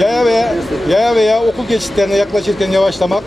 Yaya veya yaya veya okul geçitlerine yaklaşırken yavaşlamak,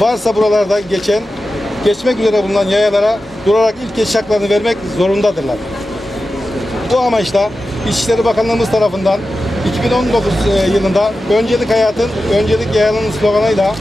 varsa buralardan geçen, geçmek üzere bulunan yayalara durarak ilk geçiş haklarını vermek zorundadırlar. Bu amaçla İçişleri Bakanlığımız tarafından 2019 e, yılında Öncelik Hayatın Öncelik Yayanın sloganıyla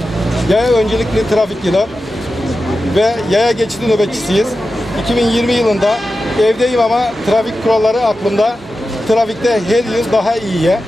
Yaya Öncelikli Trafik Yılı ve yaya geçidi nöbetçisiyiz. 2020 yılında evdeyim ama trafik kuralları aklımda. Trafikte her yıl daha iyiye.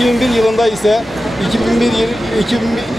2001 yılında ise 2001 yılı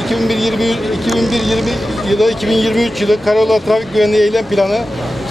2001 20 2001 20 yılı 2023 yılı Karayolu Trafik Güvenliği Eylem Planı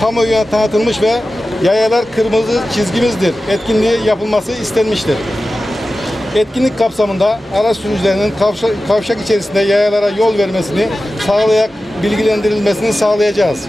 kamuoyuna tanıtılmış ve yayalar kırmızı çizgimizdir etkinliği yapılması istenmiştir. Etkinlik kapsamında araç sürücülerinin kavşak, kavşak içerisinde yayalara yol vermesini sağlayarak bilgilendirilmesini sağlayacağız.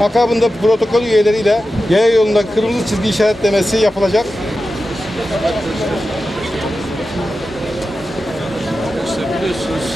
Akabında protokol üyeleriyle yaya yolunda kırmızı çizgi işaretlemesi yapılacak. Biliyorsunuz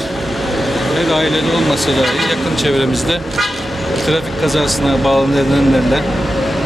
her ailede olmasa dahi yakın çevremizde trafik kazasına bağlı nedenlerle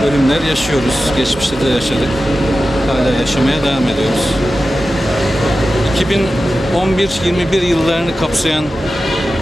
ölümler yaşıyoruz. Geçmişte de yaşadık. Hala yaşamaya devam ediyoruz. 2011-21 yıllarını kapsayan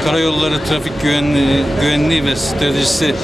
Karayolları Trafik Güvenliği, Güvenliği ve Stratejisi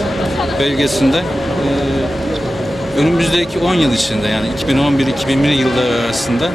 belgesinde e, önümüzdeki 10 yıl içinde yani 2011-2021 yılları arasında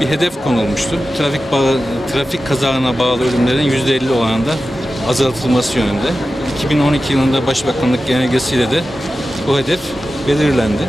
bir hedef konulmuştu. Trafik bağı, trafik kazalarına bağlı ölümlerin %50 oranında azaltılması yönünde. 2012 yılında Başbakanlık genelgesiyle de bu hedef belirlendi.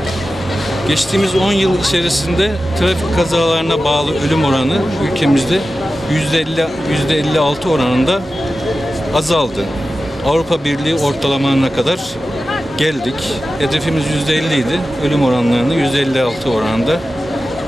Geçtiğimiz 10 yıl içerisinde trafik kazalarına bağlı ölüm oranı ülkemizde %50 %56 oranında azaldı. Avrupa Birliği ortalamalarına kadar geldik. Hedefimiz %50 idi. Ölüm oranlarını %56 oranında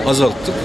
azalttık.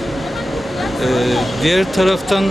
Ee, diğer taraftan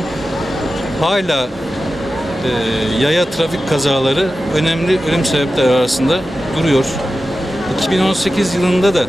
hala e, yaya trafik kazaları önemli ölüm sebepleri arasında duruyor. 2018 yılında da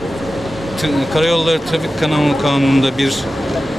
Karayolları Trafik Kanunu Kanunu'nda bir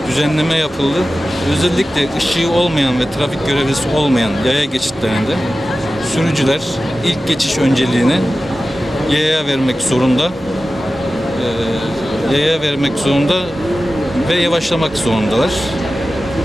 düzenleme yapıldı. Özellikle ışığı olmayan ve trafik görevlisi olmayan yaya geçitlerinde sürücüler ilk geçiş önceliğini yaya vermek zorunda. Ee, yaya vermek zorunda ve yavaşlamak zorundalar.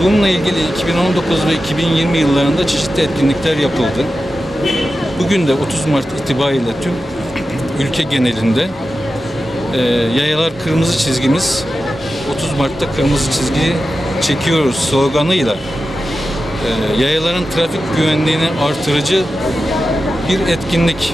Bununla ilgili 2019 ve 2020 yıllarında çeşitli etkinlikler yapıldı. Bugün de 30 Mart itibariyle tüm ülke genelinde e, yayalar kırmızı çizgimiz 30 Mart'ta kırmızı çizgiyi çekiyoruz sloganıyla e, yayaların trafik güvenliğini artırıcı bir etkinlik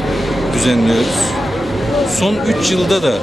düzenliyoruz. Son 3 yılda da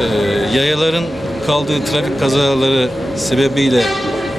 e, yayaların kaldığı trafik kazaları sebebiyle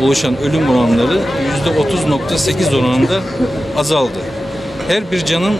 oluşan ölüm oranları %30.8 oranında azaldı. Her bir canın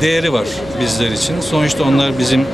değeri var bizler için. Sonuçta onlar bizim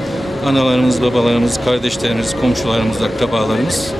analarımız, babalarımız, kardeşlerimiz, komşularımız, akrabalarımız,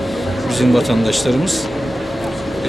bizim vatandaşlarımız.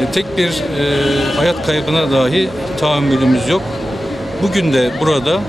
E, tek bir e, hayat kaybına dahi tahammülümüz yok. Bugün de burada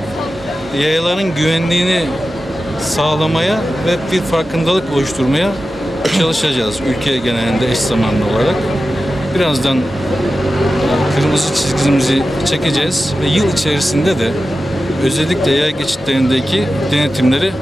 yayaların güvenliğini sağlamaya ve bir farkındalık oluşturmaya çalışacağız ülke genelinde eş zamanlı olarak. Birazdan e, kırmızı çizgimizi çekeceğiz ve yıl içerisinde de özellikle yaya geçitlerindeki denetimleri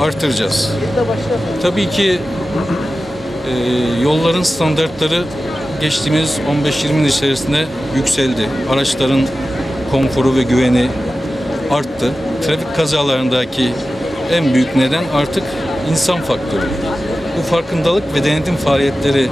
artıracağız. Tabii ki e, yolların standartları geçtiğimiz 15-20 yıl içerisinde yükseldi. Araçların konforu ve güveni arttı. Trafik kazalarındaki en büyük neden artık insan faktörü. Bu farkındalık ve denetim faaliyetleri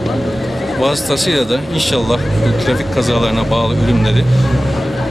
vasıtasıyla da inşallah bu trafik kazalarına bağlı ölümleri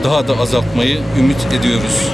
daha da azaltmayı ümit ediyoruz.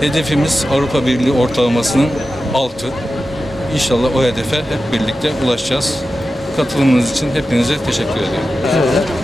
Hedefimiz Avrupa Birliği ortalamasının altı. İnşallah o hedefe hep birlikte ulaşacağız. Katılımınız için hepinize teşekkür ediyorum.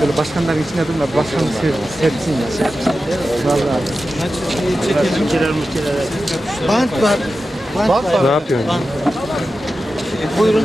Böyle başkanların içine durma, başkan sev, sevsin ya. Vallahi. Bant var. Bant var. Ne yapıyorsun? Buyurun.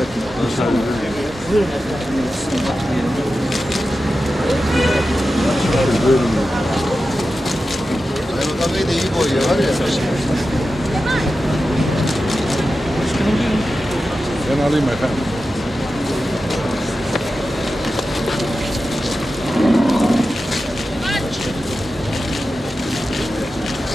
Ben alayım efendim.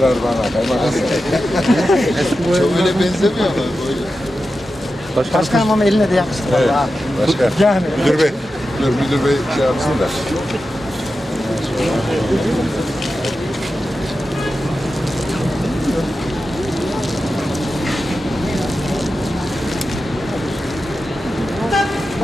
Yakıştılar bana. Çok öyle benzemiyor ama. Böyle. Başkanım ama eline de yakıştı. Evet. Ha. Başka. Yani. Müdür Bey. Dur müdür bey şey yapsın da.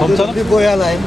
Komutanım. Bir boyalayın.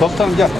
Komutanım gel.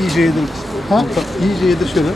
İyice yedim. Ha? İyice yedir şöyle.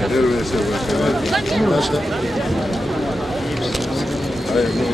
Kadir Veysel Başkanım. Başka. Hayır, ne oldu?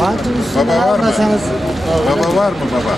Bantın üstüne Baba var mı? Baba var mı baba?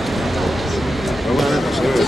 Baba evet. evet.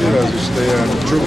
Biraz işte yani çok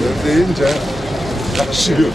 ben deyince taşıyor.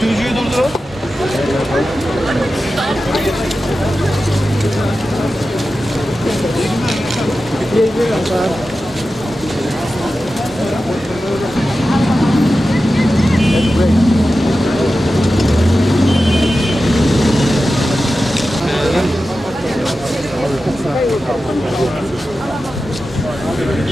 Sürücüyü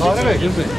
Hadi be, gülmeyin.